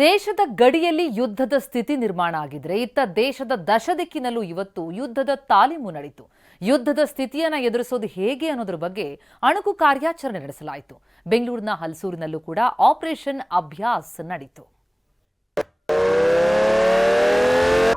ದೇಶದ ಗಡಿಯಲ್ಲಿ ಯುದ್ಧದ ಸ್ಥಿತಿ ನಿರ್ಮಾಣ ಆಗಿದ್ರೆ ಇತ್ತ ದೇಶದ ದಶ ದಿಕ್ಕಿನಲ್ಲೂ ಇವತ್ತು ಯುದ್ಧದ ತಾಲೀಮು ನಡೀತು. ಯುದ್ಧದ ಸ್ಥಿತಿಯನ್ನ ಎದುರಿಸೋದು ಹೇಗೆ ಅನ್ನೋದ್ರ ಬಗ್ಗೆ ಅಣುಕು ಕಾರ್ಯಾಚರಣೆ ನಡೆಸಲಾಯಿತು. ಬೆಂಗಳೂರಿನ ಹಲಸೂರಿನಲ್ಲೂ ಕೂಡ ಆಪರೇಷನ್ ಅಭ್ಯಾಸ್ ನಡೀತು.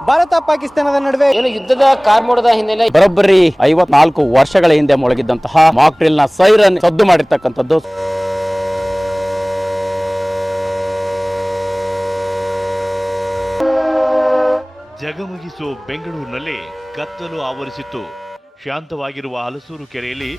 ಭಾರತ ಪಾಕಿಸ್ತಾನದ ನಡುವೆ ಏನು ಯುದ್ಧದ ಕಾರ್ಮೋಡದ ಹಿನ್ನೆಲೆ ಬರೋಬ್ಬರಿ ಐವತ್ನಾಲ್ಕು ವರ್ಷಗಳ ಹಿಂದೆ ಮೊಳಗಿದ್ದಂತಹ ಮಾಕ್ ಡ್ರಿಲ್ನ ಸೈರನ್ ಸದ್ದು ಮಾಡಿರ್ತಕ್ಕಂಥದ್ದು. ಜಗಮಗಿಸೋ ಬೆಂಗಳೂರಿನಲ್ಲಿ ಕತ್ತಲು ಆವರಿಸಿತ್ತು. ಶಾಂತವಾಗಿರುವ ಹಲಸೂರು ಕೆರೆಯಲ್ಲಿ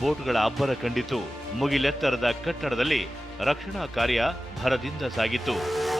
ಬೋಟ್ಗಳ ಅಬ್ಬರ ಕಂಡಿತು ಮುಗಿಲೆತ್ತರದ ಕಟ್ಟಡದಲ್ಲಿ ರಕ್ಷಣಾ ಕಾರ್ಯ ಭರದಿಂದ ಸಾಗಿತ್ತು.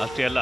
ಅಷ್ಟೇ ಅಲ್ಲ,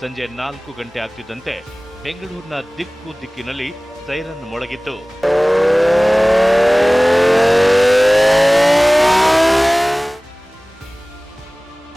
ಸಂಜೆ ನಾಲ್ಕು ಗಂಟೆ ಆಗ್ತಿದ್ದಂತೆ ಬೆಂಗಳೂರಿನ ದಿಕ್ಕು ದಿಕ್ಕಿನಲ್ಲಿ ಸೈರನ್ ಮೊಳಗಿತ್ತು.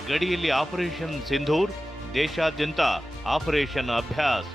ಗಡಿಯಲ್ಲಿ ಆಪರೇಷನ್ ಸಿಂಧೂರ್, ದೇಶಾದ್ಯಂತ ಆಪರೇಷನ್ ಅಭ್ಯಾಸ್.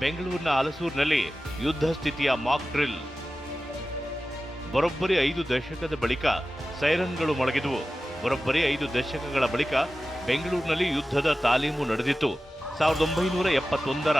ಬೆಂಗಳೂರಿನ ಹಲಸೂರಿನಲ್ಲಿ ಯುದ್ಧ ಸ್ಥಿತಿಯ ಮಾಕ್ ಡ್ರಿಲ್ ಬರೋಬ್ಬರಿ ಐದು ದಶಕದ ಬಳಿಕ ಸೈರನ್ಗಳು ಮೊಳಗಿದವು. ಬರೋಬ್ಬರಿ ಐದು ದಶಕಗಳ ಬಳಿಕ ಬೆಂಗಳೂರಿನಲ್ಲಿ ಯುದ್ಧದ ತಾಲೀಮು ನಡೆದಿತ್ತು. ಸಾವಿರದ ಒಂಬೈನೂರ ಎಪ್ಪತ್ತೊಂದರ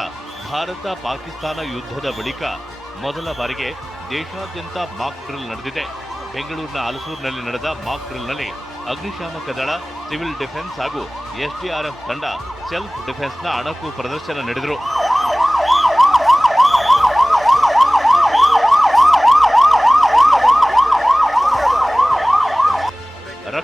ಭಾರತ ಪಾಕಿಸ್ತಾನ ಯುದ್ಧದ ಬಳಿಕ ಮೊದಲ ಬಾರಿಗೆ ದೇಶಾದ್ಯಂತ ಮಾಕ್ ಡ್ರಿಲ್ ನಡೆದಿದೆ. ಬೆಂಗಳೂರಿನ ಹಲಸೂರಿನಲ್ಲಿ ನಡೆದ ಮಾಕ್ ಡ್ರಿಲ್ನಲ್ಲಿ ಅಗ್ನಿಶಾಮಕ ದಳ ಸಿವಿಲ್ ಡಿಫೆನ್ಸ್ ಹಾಗೂ ಎಸ್ಡಿಆರ್ಎಫ್ ತಂಡ ಸೆಲ್ಫ್ ಡಿಫೆನ್ಸ್ನ ಅಣಕು ಪ್ರದರ್ಶನ ನಡೆದರು.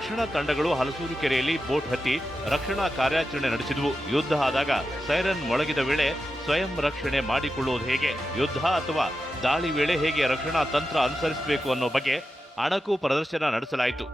ರಕ್ಷಣಾ ತಂಡಗಳು ಹಲಸೂರು ಕೆರೆಯಲ್ಲಿ ಬೋಟ್ ಹತ್ತಿ ರಕ್ಷಣಾ ಕಾರ್ಯಾಚರಣೆ ನಡೆಸಿದವು. ಯುದ್ಧ ಆದಾಗ ಸೈರನ್ ಮೊಳಗಿದ ವೇಳೆ ಸ್ವಯಂ ರಕ್ಷಣೆ ಮಾಡಿಕೊಳ್ಳುವುದು ಹೇಗೆ? ಯುದ್ಧ ಅಥವಾ ದಾಳಿ ವೇಳೆ ಹೇಗೆ ರಕ್ಷಣಾ ತಂತ್ರ ಅನುಸರಿಸಬೇಕು ಅನ್ನೋ ಬಗ್ಗೆ ಅಣಕು ಪ್ರದರ್ಶನ ನಡೆಸಲಾಯಿತು.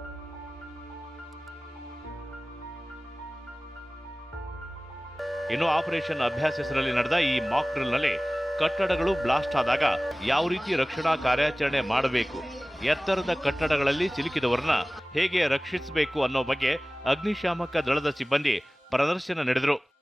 ಇನ್ನು ಆಪರೇಷನ್ ಅಭ್ಯಾಸ ಹೆಸರಲ್ಲಿ ನಡೆದ ಈ ಮಾಕ್ ಡ್ರಿಲ್ನಲ್ಲಿ ಕಟ್ಟಡಗಳು ಬ್ಲಾಸ್ಟ್ ಆದಾಗ ಯಾವ ರೀತಿ ರಕ್ಷಣಾ ಕಾರ್ಯಾಚರಣೆ ಮಾಡಬೇಕು? ಎತ್ತರದ ಕಟ್ಟಡಗಳಲ್ಲಿ ಸಿಲುಕಿದವರನ್ನ ಹೇಗೆ ರಕ್ಷಿಸಬೇಕು ಅನ್ನೋ ಬಗ್ಗೆ ಅಗ್ನಿಶಾಮಕ ದಳದ ಸಿಬ್ಬಂದಿ ಪ್ರದರ್ಶನ ನಡೆದರು.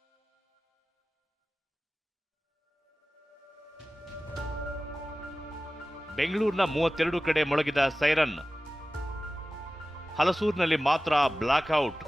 ಬೆಂಗಳೂರಿನ ಮೂವತ್ತೆರಡು ಕಡೆ ಮೊಳಗಿದ ಸೈರನ್. ಹಲಸೂರಿನಲ್ಲಿ ಮಾತ್ರ ಬ್ಲಾಕ್ಔಟ್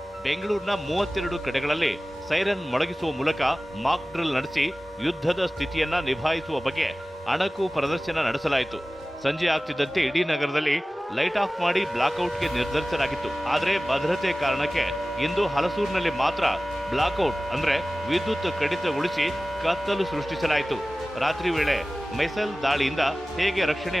ಬೆಂಗಳೂರಿನ ಮೂವತ್ತೆರಡು ಕಡೆಗಳಲ್ಲಿ ಸೈರನ್ ಮೊಳಗಿಸುವ ಮೂಲಕ ಮಾಕ್ ಡ್ರಿಲ್ ನಡೆಸಿ ಯುದ್ಧದ ಸ್ಥಿತಿಯನ್ನ ನಿಭಾಯಿಸುವ ಬಗ್ಗೆ ಅಣಕು ಪ್ರದರ್ಶನ ನಡೆಸಲಾಯಿತು. ಸಂಜೆ ಆಗ್ತಿದ್ದಂತೆ ಇಡೀ ನಗರದಲ್ಲಿ ಲೈಟ್ ಆಫ್ ಮಾಡಿ ಬ್ಲಾಕ್ಔಟ್ಗೆ ನಿರ್ಧರಿಸಲಾಗಿತ್ತು. ಆದರೆ ಭದ್ರತೆ ಕಾರಣಕ್ಕೆ ಇಂದು ಹಲಸೂರಿನಲ್ಲಿ ಮಾತ್ರ ಬ್ಲಾಕ್ಔಟ್ ಅಂದ್ರೆ ವಿದ್ಯುತ್ ಕಡಿತಗೊಳಿಸಿ ಕತ್ತಲು ಸೃಷ್ಟಿಸಲಾಯಿತು. ರಾತ್ರಿ ವೇಳೆ ಮೈಸಲ್ ದಾಳಿಯಿಂದ ಹೇಗೆ ರಕ್ಷಣೆ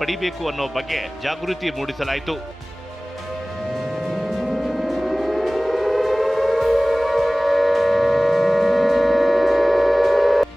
ಪಡಿಬೇಕು ಅನ್ನೋ ಬಗ್ಗೆ ಜಾಗೃತಿ ಮೂಡಿಸಲಾಯಿತು.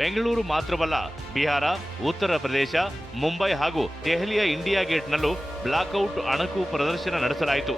ಬೆಂಗಳೂರು ಮಾತ್ರವಲ್ಲ, ಬಿಹಾರ, ಉತ್ತರ ಪ್ರದೇಶ, ಮುಂಬೈ ಹಾಗೂ ದೆಹಲಿಯ ಇಂಡಿಯಾ ಗೇಟ್ನಲ್ಲೂ ಬ್ಲಾಕ್ಔಟ್ ಅಣಕು ಪ್ರದರ್ಶನ ನಡೆಸಲಾಯಿತು.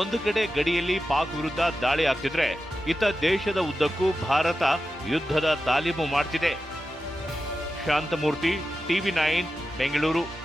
ಒಂದು ಕಡೆ ಗಡಿಯಲ್ಲಿ ಪಾಕ್ ವಿರುದ್ಧ ದಾಳಿ ಆಗ್ತಿದ್ರೆ ಇತ ದೇಶದ ಉದ್ದಕ್ಕೂ ಭಾರತ ಯುದ್ಧದ ತಾಲೀಮು ಮಾಡ್ತಿದೆ. Shanthamurthy, TV nine, Bengaluru.